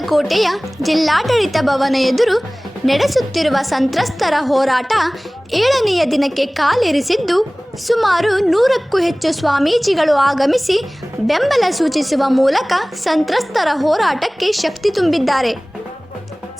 ಬಾಗಲಕೋಟೆಯ ಜಿಲ್ಲಾಡಳಿತ ಭವನ ಎದುರು ನಡೆಸುತ್ತಿರುವ ಸಂತ್ರಸ್ತರ ಹೋರಾಟ ಏಳನೆಯ ದಿನಕ್ಕೆ ಕಾಲಿರಿಸಿದ್ದು, ಸುಮಾರು ನೂರಕ್ಕೂ ಹೆಚ್ಚು ಸ್ವಾಮೀಜಿಗಳು ಆಗಮಿಸಿ ಬೆಂಬಲ ಸೂಚಿಸುವ ಮೂಲಕ ಸಂತ್ರಸ್ತರ ಹೋರಾಟಕ್ಕೆ ಶಕ್ತಿ ತುಂಬಿದ್ದಾರೆ.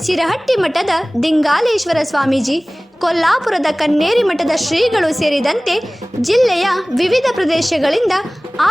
ಸಿರಹಟ್ಟಿ ಮಠದ ದಿಂಗಾಲೇಶ್ವರ ಸ್ವಾಮೀಜಿ ಕೊಲ್ಲಾಪುರದ ಕನ್ನೇರಿ ಮಠದ ಶ್ರೀಗಳು ಸೇರಿದಂತೆ ಜಿಲ್ಲೆಯ ವಿವಿಧ ಪ್ರದೇಶಗಳಿಂದ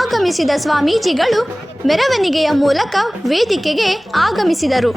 ಆಗಮಿಸಿದ ಸ್ವಾಮೀಜಿಗಳು ಮೆರವಣಿಗೆಯ ಮೂಲಕ ವೇದಿಕೆಗೆ ಆಗಮಿಸಿದರು.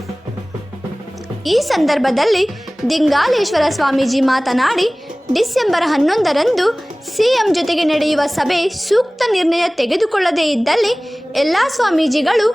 ಈ ಸಂದರ್ಭದಲ್ಲಿ ದಿಂಗಾಲೇಶ್ವರ ಸ್ವಾಮೀಜಿ ಮಾತನಾಡಿ, ಡಿಸೆಂಬರ್ ಹನ್ನೊಂದರಂದು ಸಿಎಂ ಜೊತೆಗೆ ನಡೆಯುವ ಸಭೆ ಸೂಕ್ತ ನಿರ್ಣಯ ತೆಗೆದುಕೊಳ್ಳದೇ ಇದ್ದಲ್ಲಿ ಎಲ್ಲ ಸ್ವಾಮೀಜಿಗಳು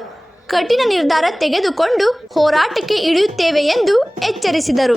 ಕಠಿಣ ನಿರ್ಧಾರ ತೆಗೆದುಕೊಂಡು ಹೋರಾಟಕ್ಕೆ ಇಳಿಯುತ್ತೇವೆ ಎಂದು ಎಚ್ಚರಿಸಿದರು.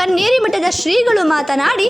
ಕನ್ನೇರಿ ಮಠದ ಶ್ರೀಗಳು ಮಾತನಾಡಿ,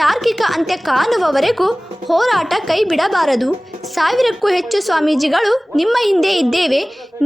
ತಾರ್ಕಿಕ ಅಂತ್ಯ ಕಾಣುವವರೆಗೂ ಹೋರಾಟ ಕೈ ಬಿಡಬಾರದು ಸಾವಿರಕ್ಕೂ ಹೆಚ್ಚು ಸ್ವಾಮೀಜಿಗಳು ನಿಮ್ಮ ಹಿಂದೆ ಇದ್ದೇವೆ.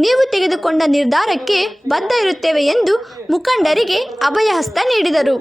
ನೀವು ತೆಗೆದುಕೊಂಡ ನಿರ್ಧಾರಕ್ಕೆ ಬದ್ಧ ಇರುತ್ತೇವೆ ಎಂದು ಮುಖಂಡರಿಗೆ ಅಭಯಹಸ್ತ ನೀಡಿದರು.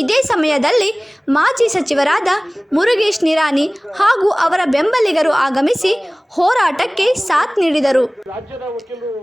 ಇದೇ ಸಮಯದಲ್ಲಿ ಮಾಜಿ ಸಚಿವರಾದ ಮುರುಗೇಶ್ ನಿರಾನಿ ಹಾಗೂ ಅವರ ಬೆಂಬಲಿಗರು ಆಗಮಿಸಿ ಹೋರಾಟಕ್ಕೆ ಸಾಥ್ ನೀಡಿದರು.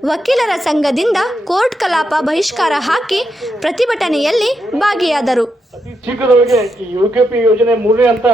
ವಕೀಲರ ಸಂಘದಿಂದ ಕೋರ್ಟ್ ಕಲಾಪ ಬಹಿಷ್ಕಾರ ಹಾಕಿ ಪ್ರತಿಭಟನೆಯಲ್ಲಿ ಭಾಗಿಯಾದರು. ಅತಿ ಶೀಘ್ರದೊಳಗೆ ಈ ಯು ಕೆ ಪಿ ಯೋಜನೆ ಮೂರನೇ ಹಂತ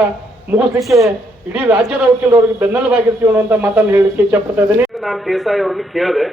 ಮುಗಿಸ್ಲಿಕ್ಕೆ ಇಡೀ ರಾಜ್ಯದ ವಕೀಲರವರಿಗೆ ಬೆನ್ನೆಲುಬಾಗಿರ್ತೀವಿ ಅನ್ನುವಂತ ಮಾತನ್ನು ಹೇಳಲಿಕ್ಕೆ ಇಚ್ಛಪಡ್ತಾ ಇದ್ದೀನಿ. ನಾನು ದೇಸಾಯಿ ಅವ್ರನ್ನ ಕೇಳಿದೆ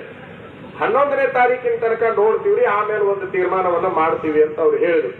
ಹನ್ನೊಂದನೇ ತಾರೀಕಿನ ತನಕ ನೋಡ್ತೀವ್ರಿ ಆಮೇಲೆ ಒಂದು ತೀರ್ಮಾನವನ್ನ ಮಾಡ್ತೀವಿ ಅಂತ ಅವ್ರು ಹೇಳಿದ್ರು.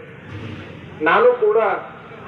ನಾನು ಕೂಡ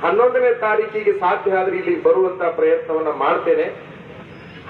ಹನ್ನೊಂದನೇ ತಾರೀಕಿಗೆ ಸಾಧ್ಯ ಆದ್ರೆ ಇಲ್ಲಿ ಬರುವಂತ ಪ್ರಯತ್ನವನ್ನ ಮಾಡ್ತೇನೆ.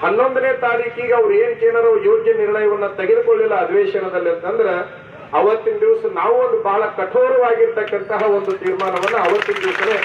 ಹನ್ನೊಂದನೇ ತಾರೀಕಿಗೆ ಅವ್ರು ಏನ್ ಏನಾರು ಯೋಗ್ಯ ನಿರ್ಣಯವನ್ನ ತೆಗೆದುಕೊಳ್ಳಿಲ್ಲ ಅಧಿವೇಶನದಲ್ಲಿ ಅಂತಂದ್ರೆ, ಅವತ್ತಿನ ದಿವಸ ನಾವು ಒಂದು ಬಹಳ ಕಠೋರವಾಗಿರ್ತಕ್ಕಂತಹ ಒಂದು ತೀರ್ಮಾನವನ್ನ ಅವತ್ತಿನ ದಿವಸನೇ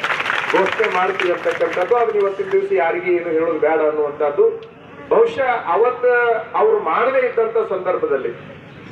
ಘೋಷಣೆ ಮಾಡ್ತೀವಿ ಅಂತಕ್ಕಂಥದ್ದು. ಅದು ಇವತ್ತಿನ ದಿವಸ ಯಾರಿಗೆ ಏನು ಹೇಳೋದು ಬೇಡ ಅನ್ನುವಂಥದ್ದು. ಬಹುಶಃ ಅವತ್ತ ಅವರು ಮಾಡದೇ ಇದ್ದಂತ ಸಂದರ್ಭದಲ್ಲಿ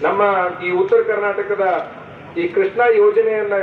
ನಮ್ಮ ಈ ಉತ್ತರ ಕರ್ನಾಟಕದ ಈ ಕೃಷ್ಣ ಯೋಜನೆಯನ್ನ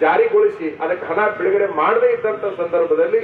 ಜಾರಿಗೊಳಿಸಿ ಅದಕ್ಕೆ ಹಣ ಬಿಡುಗಡೆ ಮಾಡದೇ ಇದ್ದಂತ ಸಂದರ್ಭದಲ್ಲಿ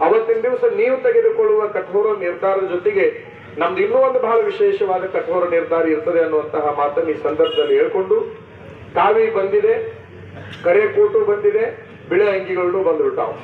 ಅವತ್ತಿನ ದಿವಸ ನೀವು ತೆಗೆದುಕೊಳ್ಳುವ ಕಠೋರ ನಿರ್ಧಾರದ ಜೊತೆಗೆ ನಮ್ದು ಇನ್ನೂ ಒಂದು ಬಹಳ ವಿಶೇಷವಾದ ಕಠೋರ ನಿರ್ಧಾರ ಇರ್ತದೆ ಅನ್ನುವಂತಹ ಮಾತನ್ನು ಈ ಸಂದರ್ಭದಲ್ಲಿ ಹೇಳ್ಕೊಂಡು ಕಾವಿ ಬಂದಿದೆ ಕರೆ ಕೋಟು ಬಂದಿದೆ, ಬಿಳೆ ಅಂಗಿಗಳನ್ನು ಬಂದ್ಬಿಟ್ಟಾವು.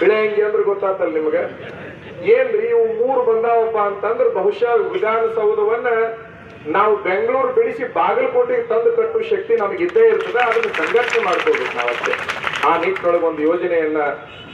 ಬಿಳೆ ಅಂಗಿ ಅಂದ್ರೆ ಗೊತ್ತಾತಲ್ಲ ನಿಮಗೆ? ಏನ್ರಿ ಇವು ಮೂರು ಬಂದಾವಪ್ಪ ಅಂತಂದ್ರೆ ಬಹುಶಃ ವಿಧಾನಸೌಧವನ್ನ ನಾವು ಬೆಂಗಳೂರು ಬಿಡಿಸಿ ಬಾಗಲಕೋಟೆಗೆ ತಂದು ಕಟ್ಟುವ ಶಕ್ತಿ ನಮಗೆ ಇದ್ದೇ ಇರ್ತದೆ, ಅದನ್ನು ಸಂಘರ್ಷ ಮಾಡ್ಕೋಬೇಕು ನಾವಷ್ಟೇ ಆ ನಿಟ್ಟಿನೊಳಗೆ ಒಂದು ಯೋಜನೆಯನ್ನ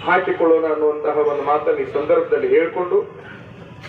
ಹಾಕಿಕೊಳ್ಳೋಣ ಅನ್ನುವಂತಹ ಒಂದು ಮಾತನ್ನು ಈ ಸಂದರ್ಭದಲ್ಲಿ ಹೇಳ್ಕೊಂಡು,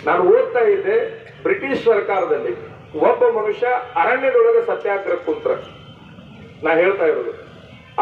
ನಾನು ಓದ್ತಾ ಇದ್ದೆ ಬ್ರಿಟಿಷ್ ಸರ್ಕಾರದಲ್ಲಿ. ಒಬ್ಬ ಮನುಷ್ಯ ಅರಣ್ಯದೊಳಗೆ ಸತ್ಯಾಗ್ರಹ ಕುಂತ್ರ. ನಾ ಹೇಳ್ತಾ ಇರೋದು,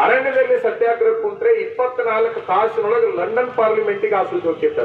ಅರಣ್ಯದಲ್ಲಿ ಸತ್ಯಾಗ್ರಹ ಕುಂತ್ರೆ ಇಪ್ಪತ್ನಾಲ್ಕು ತಾಸಿನೊಳಗೆ ಲಂಡನ್ ಪಾರ್ಲಿಮೆಂಟಿಗೆ ಆ ಸುದ್ದಿ ಹೋಗಿದ್ದ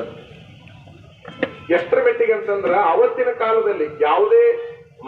ಎಷ್ಟರ ಮೆಟ್ಟಿಗೆ ಅಂತಂದ್ರ, ಅವತ್ತಿನ ಕಾಲದಲ್ಲಿ ಯಾವುದೇ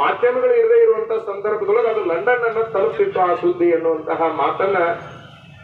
ಮಾಧ್ಯಮಗಳು ಇರದೇ ಇರುವಂತಹ ಸಂದರ್ಭದೊಳಗೆ ಅದು ಲಂಡನ್ ಅನ್ನ ತಲುಪಿತ್ತು ಆ ಸುದ್ದಿ ಎನ್ನುವಂತಹ ಮಾತನ್ನ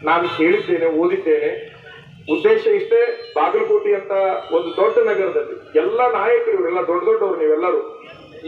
ನಾನು ಕೇಳಿದ್ದೇನೆ, ಓದಿದ್ದೇನೆ. ಉದ್ದೇಶ ಇಷ್ಟೇ, ಬಾಗಲಕೋಟೆ ಅಂತ ಒಂದು ದೊಡ್ಡ ನಗರದಲ್ಲಿ ಎಲ್ಲ ನಾಯಕರು ಇವರೆಲ್ಲ ದೊಡ್ಡ ದೊಡ್ಡವರು ನೀವೆಲ್ಲರೂ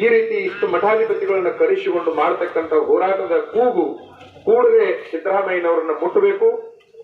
ಈ ರೀತಿ ಇಷ್ಟು ಮಠಾಧಿಪತಿಗಳನ್ನ ಕರೆಸಿಕೊಂಡು ಮಾಡತಕ್ಕಂತ ಹೋರಾಟದ ಕೂಗು ಕೂಡಲೇ ಸಿದ್ದರಾಮಯ್ಯನವರನ್ನ ಮುಟ್ಟಬೇಕು.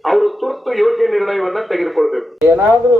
ಅವರು ತುರ್ತು ಯೋಗ್ಯ ನಿರ್ಣಯವನ್ನ ತೆಗೆದುಕೊಳ್ಬೇಕು. ಏನಾದ್ರೂ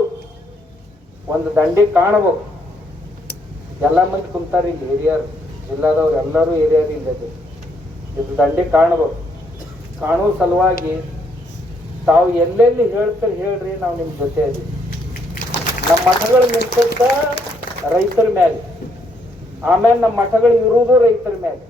ಒಂದು ದಂಡಿ ಕಾಣಬಹುದು ಎಲ್ಲ ಮಂದಿ ಕುಂತಾರೆ ಹಿರಿಯರು. ಜಿಲ್ಲಾದವ್ರು ಎಲ್ಲರೂ ಏರಿಯಾದಿಂದ ಇದು ದಂಡಿ ಕಾಣಬೇಕು ಕಾಣುವ ಸಲುವಾಗಿ ತಾವು ಎಲ್ಲೆಲ್ಲಿ ಹೇಳ್ತಾರೆ ಹೇಳ್ರಿ ನಾವು ನಿಮ್ಮ ಜೊತೆ ಅದೀವಿ ನಮ್ಮ ಮಠಗಳು ನಿಂತ ರೈತರ ಮೇಲೆ ಆಮೇಲೆ ನಮ್ಮ ಮಠಗಳು ಇರುವುದು ರೈತರ ಮೇಲೆ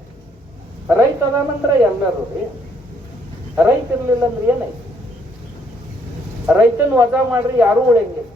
ರೈತ ಅದಾನಂದ್ರೆ ಎಲ್ಲರೂ ರೀ. ರೈತ ಇರ್ಲಿಲ್ಲ ಅಂದ್ರೆ ಏನೈತಿ ರೈತನ ವಜಾ ಮಾಡ್ರಿ ಯಾರೂ ಉಳಿಯಂಗಿಲ್ಲ.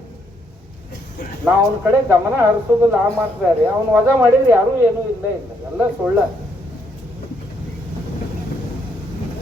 ನಾವು ಅವನ ಕಡೆ ಗಮನ ಹರಿಸೋದು ಆ ಮಾತು ಬೇರೆ ಅವನು ವಜಾ ಮಾಡಿದ್ರೆ ಯಾರೂ ಏನೂ ಇಲ್ಲ ಇಲ್ಲ. ಎಲ್ಲ ಸುಳ್ಳ.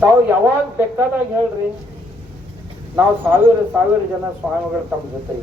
ತಾವು ಯಾವಾಗ ಬೇಕಾದಾಗ ಹೇಳ್ರಿ. ನಾವು ಸಾವಿರ ಸಾವಿರ ಜನ ಸ್ವಾಮಿಗಳು ತಮ್ಮ ಜೊತೆ.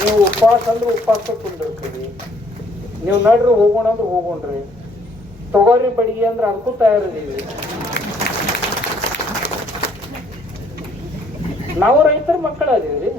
ನೀವು ಉಪವಾಸ ಅಂದ್ರೆ ಉಪವಾಸ ಕುಂದಿರ್ತೀವಿ ನೀವು ನಡ್ರಿ ಹೋಗೋಣ ಅಂದ್ರೆ ಹೋಗೋಣ್ರಿ. ತಗೋರಿ ಬಡಿಗೆ ಅಂದ್ರೆ ಅದಕ್ಕೂ ತಯಾರಿದೀವಿ ನಾವು ರೈತರ ಮಕ್ಕಳು ಅದೀವ್ರಿ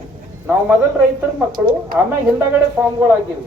ನಾವು ಮೊದಲು ರೈತರ ಮಕ್ಕಳು ಆಮೇಲೆ ಹಿಂದಗಡೆ ಸ್ವಾಮಿಗಳಾಗಿವಿ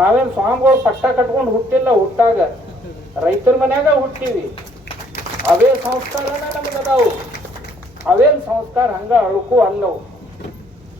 ನಾವೇನ್ ಸ್ವಾಮಿಗಳು ಪಟ್ಟ ಕಟ್ಕೊಂಡು ಹುಟ್ಟಿಲ್ಲ, ಹುಟ್ಟಾಗ ರೈತರ ಮನ್ಯಾಗ ಹುಟ್ಟಿವಿ. ಅವೇ ಸಂಸ್ಕಾರನ ನಮಗದಾವು ಅವೇನ್ ಸಂಸ್ಕಾರ? ಹಂಗ ಅಳುಕು ಅಲ್ಲವು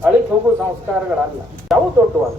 ಅಳಿತು ಹೋಗೋ ಸಂಸ್ಕಾರಗಳಲ್ಲ. ಯಾವ ದೊಡ್ಡವಲ್ಲ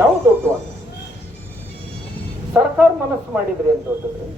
ಯಾವ ದೊಡ್ಡವಲ್ಲ ಸರ್ಕಾರ ಮನಸ್ಸು ಮಾಡಿದ್ರೆ ಅಂತ ದೊಡ್ಡದ್ರಿ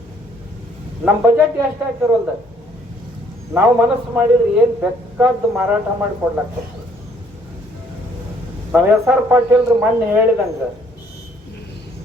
ನಮ್ಮ ಬಜೆಟ್ ಎಷ್ಟು ಹಾಕಿರೋಲ್ದ ನಾವು ಮನಸ್ಸು ಮಾಡಿದ್ರೆ ಏನ್ ಬೇಕಾದ್ದು ಮಾರಾಟ ಮಾಡಿ ಕೊಡ್ಲಾಕ ನಾವ್ ಎಸ್ ಆರ್ ಪಾಟೀಲ್ರು ಮೊನ್ನೆ ಹೇಳಿದಂಗ,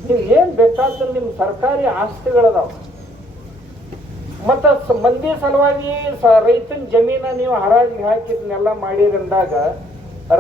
ನೀವು ಏನ್ ಬೇಕಾದ್ರೆ ನಿಮ್ ಸರ್ಕಾರಿ ಆಸ್ತಿಗಳದಾವ. ಮತ್ತ ಮಂದಿ ಸಲುವಾಗಿ ಸ- ರೈತನ ಜಮೀನ ನೀವು ಹರಾಜಿಗೆ ಹಾಕಿದ್ನೆಲ್ಲ ಮಾಡಿರಂದಾಗ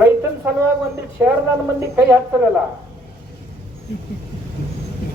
ರೈತನ ಸಲುವಾಗಿ ಒಂದಿಷ್ಟು ಶೇರ್ದಾನ ಮಂದಿ ಕೈ ಹತ್ತಿರಲ್ಲ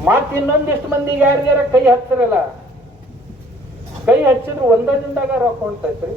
ಮತ್ ಇನ್ನೊಂದಿಷ್ಟು ಮಂದಿಗೆ ಯಾರಿಗಾರ ಕೈ ಹತ್ತಿರಲ್ಲ ಕೈ ಹಚ್ಚಿದ್ರು ಒಂದ ದಿನದಾಗ ರೊಕ್ಕ ಹೊಂಟೈತ್ರಿ.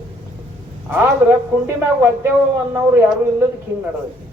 ಆದ್ರ ಕುಂಡಿ ಮ್ಯಾಗ ಒದ್ದೆವು ಅನ್ನೋರು ಯಾರು ಇಲ್ಲದಕ್ಕೆ ಹಿಂಗ್ ನಡೆದೈತಿ.